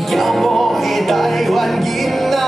骄傲的台湾囡仔。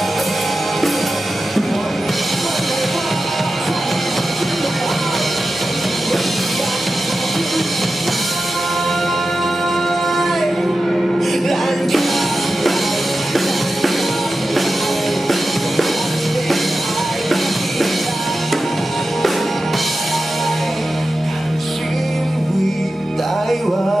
I was